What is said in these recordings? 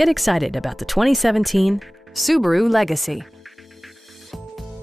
Get excited about the 2017 Subaru Legacy.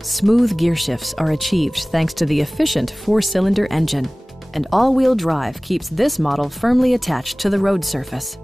Smooth gear shifts are achieved thanks to the efficient four-cylinder engine, and all-wheel drive keeps this model firmly attached to the road surface.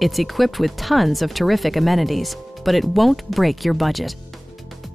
It's equipped with tons of terrific amenities, but it won't break your budget.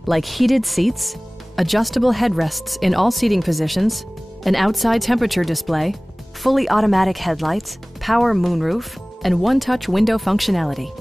Like heated seats, adjustable headrests in all seating positions, an outside temperature display, fully automatic headlights, power moonroof, and one-touch window functionality.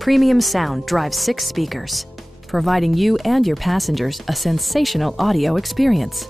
Premium sound drives six speakers, providing you and your passengers a sensational audio experience.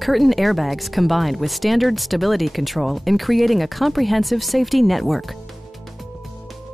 Curtain airbags combined with standard stability control in creating a comprehensive safety network.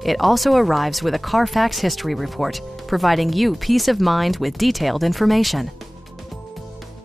It also arrives with a Carfax history report, providing you peace of mind with detailed information.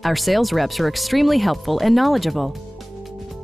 Our sales reps are extremely helpful and knowledgeable.